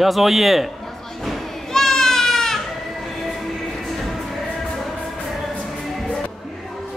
你要说耶。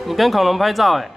你跟恐龙拍照哎。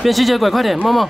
变吸血鬼，快点，梦梦。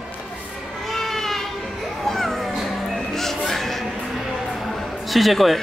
吸血鬼。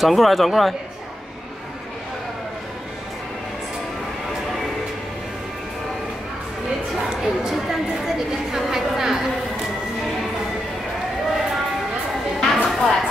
转过来，转过来。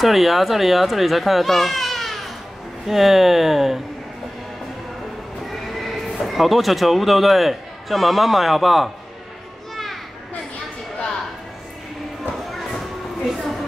这里啊，这里啊，这里才看得到。耶！好多球球屋，对不对？叫妈妈买好不好？那你要几个？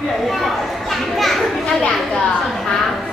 两个。要两个，好。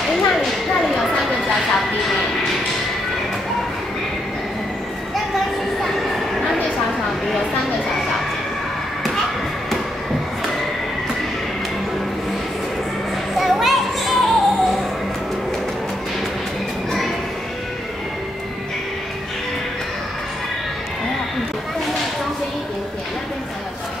站在中间一点点那边才有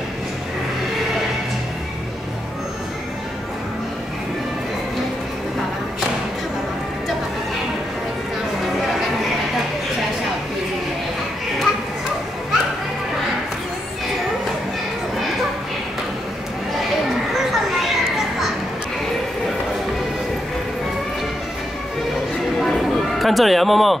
看这里啊，梦梦。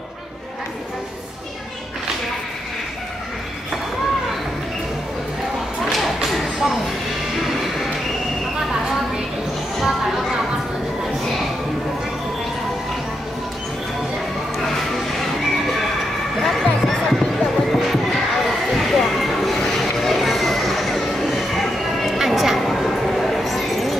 按下。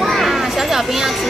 哇，小小兵要吃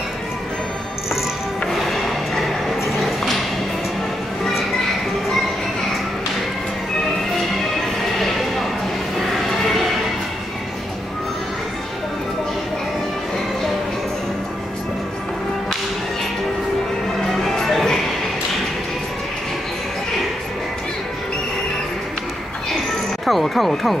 看我，看我，看我，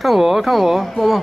看我，看我，默默，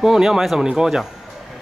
默默，你要买什么？你跟我讲。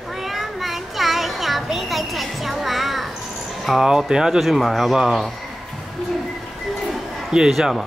我要买小小兵的小小玩偶。好，等下就去买，好不好？验一下嘛。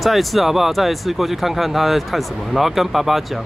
再一次好不好？再一次过去看看他在看什么，然后跟爸爸讲。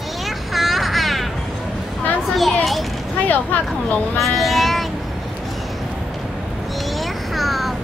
你好啊，他有画恐龙吗？你好，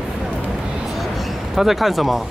他在看什么？